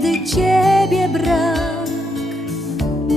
kiedy ciebie brak.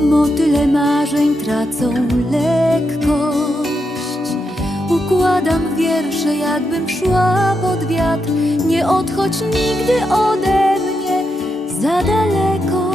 Motyle marzeń tracą lekkość. Układam wiersze, jakbym szła pod wiatr. Nie odchodź nigdy ode mnie za daleko,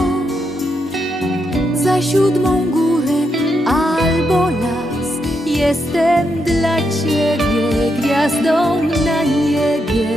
za siódmą górę albo las. Jestem dla ciebie gwiazdą na niebie,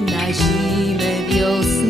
na zimę wiosnę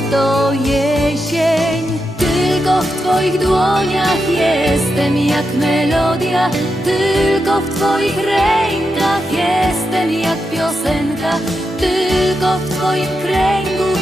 lato, jesień. Tylko w Twoich dłoniach jestem jak melodia. Tylko w Twoich rękach jestem jak piosenka. Tylko w Twoim kręgu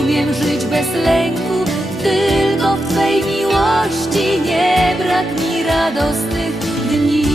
umiem żyć bez lęku. Tylko w Twej miłości nie brak mi radosnych dni.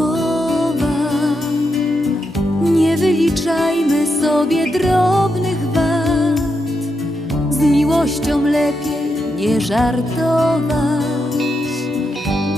Słowa. Nie wyliczajmy sobie drobnych wad. Z miłością lepiej nie żartować,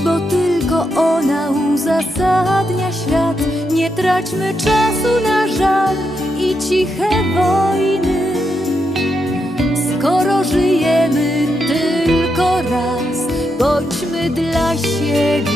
bo tylko ona uzasadnia świat. Nie traćmy czasu na żal i ciche wojny. Skoro żyjemy tylko raz, bądźmy dla siebie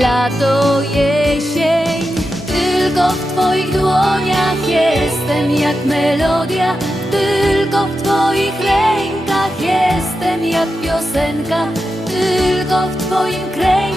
lato, jesień. Tylko w Twoich dłoniach jestem jak melodia. Tylko w Twoich rękach jestem jak piosenka. Tylko w Twoim kręgu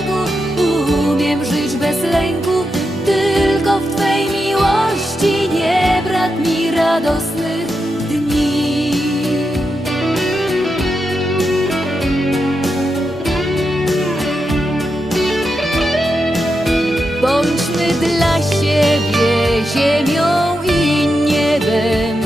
ziemią i niebem.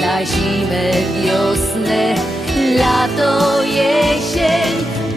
Na zimę, wiosnę, lato, jesień.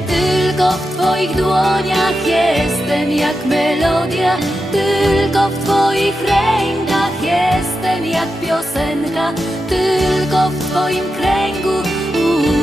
Tylko w Twoich dłoniach jestem jak melodia. Tylko w Twoich rękach jestem jak piosenka. Tylko w Twoim kręgu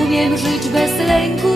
umiem żyć bez lęku.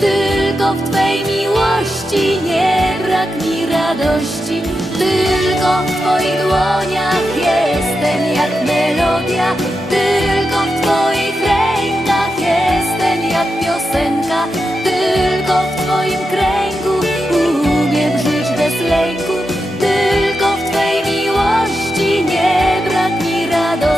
Tylko w Twej miłości nie brak mi radości. Tylko w Twoich dłoniach jestem jak melodia. Tylko w Twoich rękach jestem jak piosenka. Tylko w Twoim kraju